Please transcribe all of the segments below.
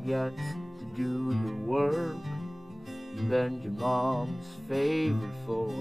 forget to do your work. You bend your mom's favorite Ford.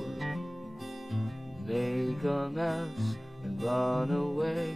Make a mess and run away.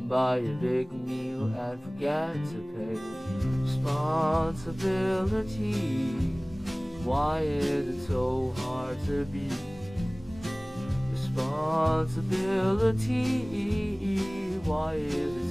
Buy a big meal and forget to pay. Responsibility. Why is it so hard to be? Responsibility. Why is it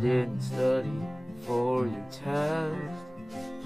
Didn't study for your test.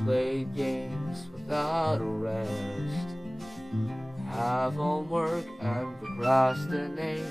Played games without a rest. Have homework and procrastinate.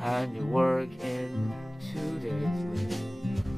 and you work in two days late.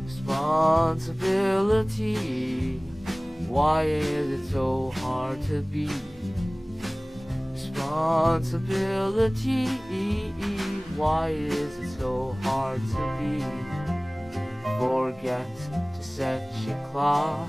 Responsibility. Why is it so hard to be? Responsibility. Why is it so hard to be? Forget to set your clock.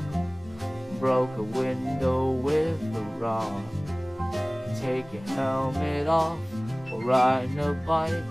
Broke a window with a rock. Take your helmet off or ride a bike.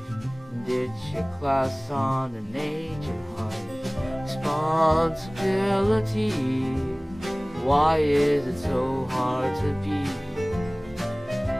Ditch your class on a nature hike. Responsibility. Why is it so hard to be?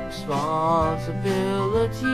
Responsibility.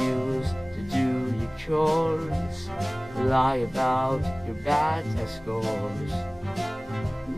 Refuse to do your chores. Lie about your bad test scores.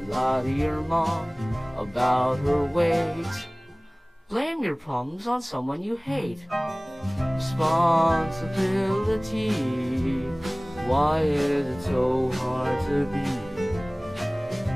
Lie to your mom about her weight. Blame your problems on someone you hate. Responsibility. Why is it so hard to be?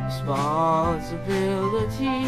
Responsibility.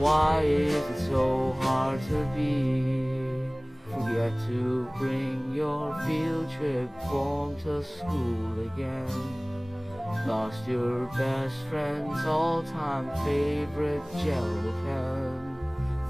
Why is it so hard to be? Forget to bring your field trip form to school again. Lost your best friend's all-time favorite gel pen.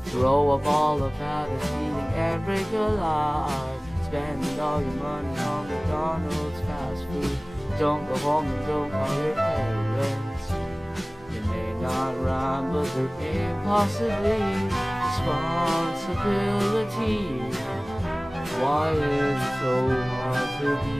Throw a ball of at a ceiling and break a lie. Spend all your money on McDonald's fast food. Don't go home and don't call your parents. Not rhyme, but they're impossibly responsibility. Why is it so hard to be?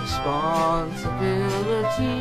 Responsibility.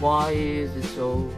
Why is it so?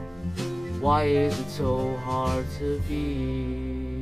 Why is it so hard to be?